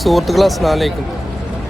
സുഹൃത്തുക്കളെ അസ്ലാലേക്കും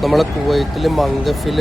നമ്മളെ കുവൈത്തിൽ മങ്കഫിൽ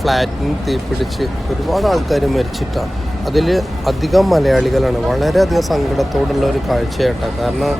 ഫ്ലാറ്റിന് തീപിടിച്ച് ഒരുപാട് ആൾക്കാർ മരിച്ചിട്ടാണ് അതിൽ അധികം മലയാളികളാണ്. വളരെയധികം സങ്കടത്തോടുള്ള ഒരു കാഴ്ചയായിട്ടാണ് കാരണം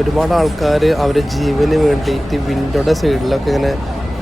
ഒരുപാട് ആൾക്കാർ അവരുടെ ജീവന് വേണ്ടിയിട്ട് വിൻഡോയുടെ സൈഡിലൊക്കെ ഇങ്ങനെ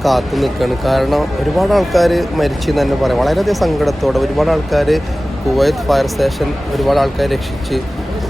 കാത്തു നിൽക്കുകയാണ് കാരണം ഒരുപാട് ആൾക്കാർ മരിച്ചു എന്ന് തന്നെ പറയാം. വളരെയധികം സങ്കടത്തോടെ ഒരുപാട് ആൾക്കാർ കുവൈത്ത് ഫയർ സ്റ്റേഷൻ ഒരുപാട് ആൾക്കാർ രക്ഷിച്ച്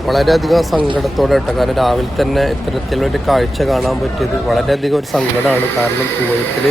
വളരെയധികം സങ്കടത്തോടെ കേട്ടോ. കാരണം രാവിലെ തന്നെ ഇത്തരത്തിലൊരു കാഴ്ച കാണാൻ പറ്റിയത് വളരെയധികം ഒരു സങ്കടമാണ്. കാരണം കുവൈത്തിൽ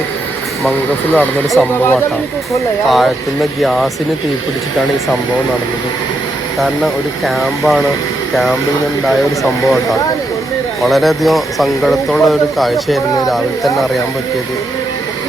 മംഗഫിൽ നടന്നൊരു സംഭവമാട്ടാണ് താഴത്തുനിന്ന് ഗ്യാസിന് തീപിടിച്ചിട്ടാണ് ഈ സംഭവം നടന്നത്. കാരണം ഒരു ക്യാമ്പാണ് ക്യാമ്പിൽ നിന്നുണ്ടായ ഒരു സംഭവം വളരെയധികം സങ്കടത്തോടെ ഒരു കാഴ്ചയായിരുന്നു രാവിലെ തന്നെ അറിയാൻ പറ്റിയത്.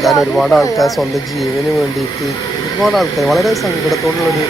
കാരണം ഒരുപാട് ആൾക്കാർ സ്വന്തം ജീവന് വേണ്ടിയിട്ട് ഒരുപാട് ആൾക്കാർ വളരെ സങ്കടത്തോടുള്ളൊരു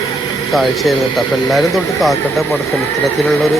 കാഴ്ചയായിരുന്നു കേട്ടോ അപ്പോൾ എല്ലാവരും തൊട്ട് കാക്കട്ടെ പടച്ചോൻ ഇത്തരത്തിലുള്ളൊരു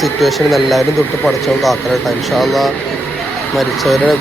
സിറ്റുവേഷനിൽ എല്ലാവരും തൊട്ട് പടച്ചോൻ കാക്കട്ടെ കേട്ടോ ഇൻഷാല്ല മരിച്ചവരുടെ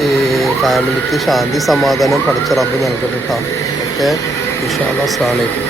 ഈ ഫാമിലിക്ക് ശാന്തി സമാധാനം പഠിച്ച റബ്ബ് നൽകട്ടെ കേട്ടോ ഓക്കെ ഇൻഷാല്ല അസ്സാം വലൈക്കും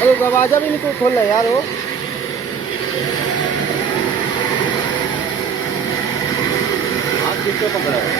अरे दरवाजा भी नहीं कोई खोल रहा यार वो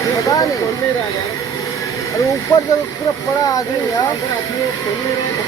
पता नहीं खोल नहीं रहा यार अरे ऊपर जब पूरा पड़ा आदमी यार।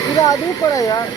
पूरा आदमी पड़ा यार।